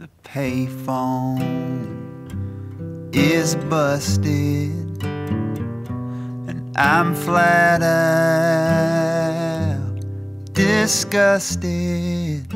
The payphone is busted, and I'm flat out disgusted,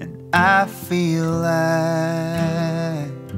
and I feel like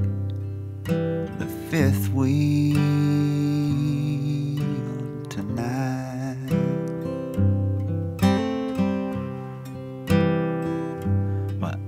the fifth wheel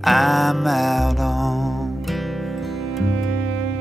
I'm out on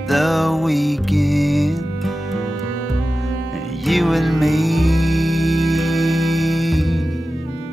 the weekend, you and me,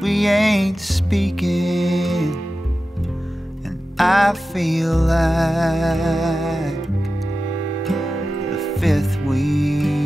we ain't speaking, and I feel like the fifth wheel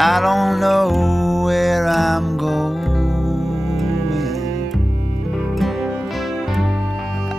I don't know where I'm going.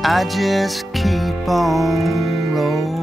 I just keep on rolling.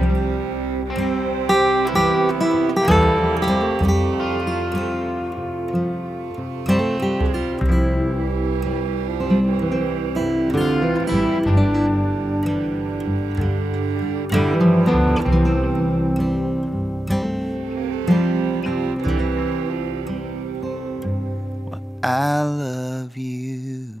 I love you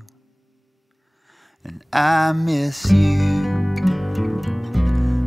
and I miss you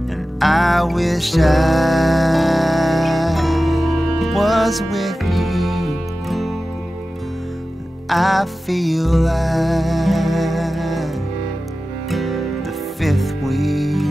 and I wish I was with you. I feel like the fifth wheel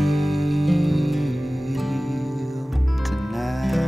tonight.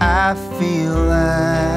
I feel like